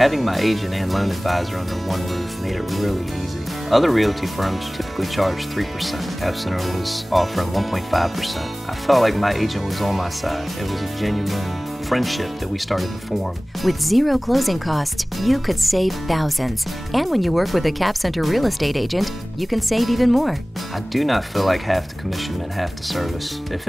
Having my agent and loan advisor under one roof made it really easy. Other realty firms typically charge 3%. Cap was offering 1.5%. I felt like my agent was on my side. It was a genuine friendship that we started to form. With zero closing costs, you could save thousands. And when you work with a CapCenter real estate agent, you can save even more. I do not feel like half the commission meant half the service. If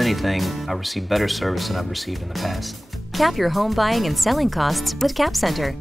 anything, I received better service than I've received in the past. Cap your home buying and selling costs with CapCenter.